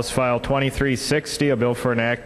House File 2360, a bill for an act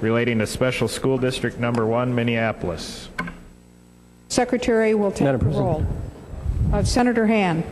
relating to Special School District Number 1, Minneapolis. Secretary will take Madam the roll. Uh, Senator Hann.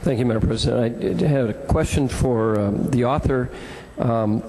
Thank you, Madam President. I did have a question for um, the author. Um,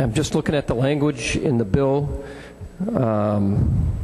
I'm just looking at the language in the bill um,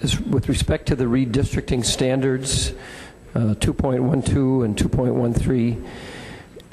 is with respect to the redistricting standards, uh, 2.12 and 2.13.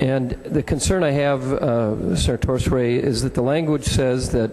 And the concern I have, uh, Senator Torres Ray, is that the language says that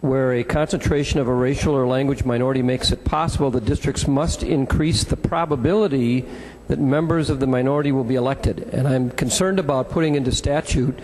where a concentration of a racial or language minority makes it possible, the districts must increase the probability that members of the minority will be elected. And I'm concerned about putting into statute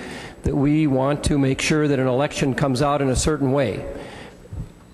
that we want to make sure that an election comes out in a certain way.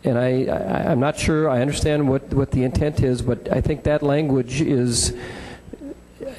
And I, I, I'm not sure, I understand what, what the intent is, but I think that language is,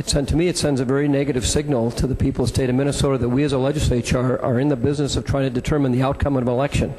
sent, to me, it sends a very negative signal to the people of the state of Minnesota that we as a legislature are, are in the business of trying to determine the outcome of an election.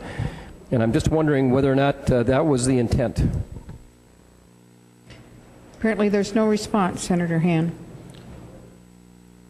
And I'm just wondering whether or not uh, that was the intent. Apparently, there's no response, Senator Hann.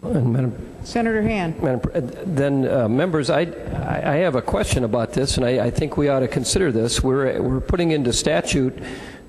And Madam, Senator Hann. Madam uh, then, uh, members, I, I I have a question about this, and I, I think we ought to consider this. We're, we're putting into statute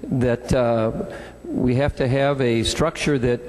that uh, we have to have a structure that,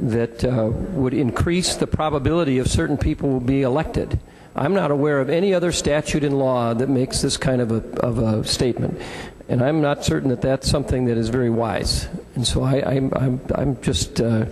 that uh, would increase the probability of certain people will be elected. I'm not aware of any other statute in law that makes this kind of a, of a statement. And I'm not certain that that's something that is very wise. And so I, I'm, I'm, I'm just uh,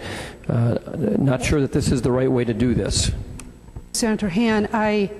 uh, not sure that this is the right way to do this. Senator Hann, I,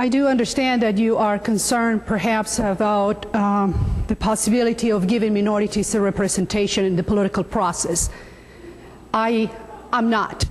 I do understand that you are concerned perhaps about um, the possibility of giving minorities a representation in the political process. I am not.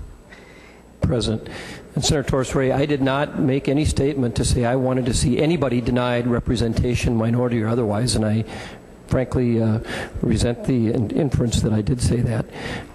President. And Senator Torres Ray, I did not make any statement to say I wanted to see anybody denied representation, minority or otherwise, and I frankly uh, resent the in- inference that I did say that.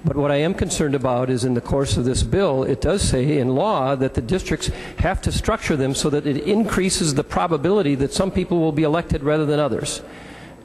But what I am concerned about is in the course of this bill, it does say in law that the districts have to structure them so that it increases the probability that some people will be elected rather than others.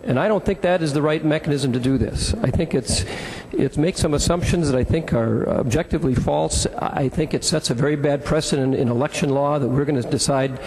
And I don't think that is the right mechanism to do this. I think it's it makes some assumptions that I think are objectively false. I think it sets a very bad precedent in election law that we're going to decide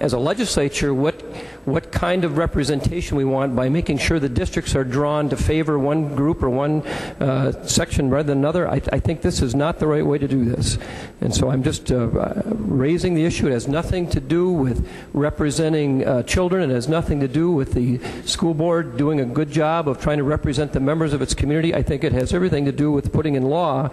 as a legislature what what kind of representation we want by making sure the districts are drawn to favor one group or one uh, section rather than another. I, I, think this is not the right way to do this. And so I'm just uh, raising the issue. It has nothing to do with representing uh, children. It has nothing to do with the school board doing a good job of trying to represent the members of its community. I think it has everything to do with putting in law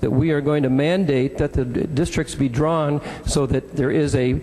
that we are going to mandate that the districts be drawn so that there is a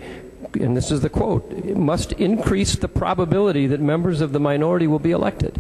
and this is the quote, must increase the probability that members of the minority will be elected.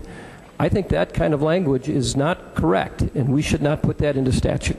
I think that kind of language is not correct, and we should not put that into statute.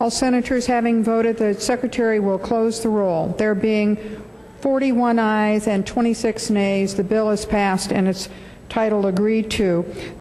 All senators having voted, the secretary will close the roll. There being 41 ayes and 26 nays, the bill is passed and its title agreed to.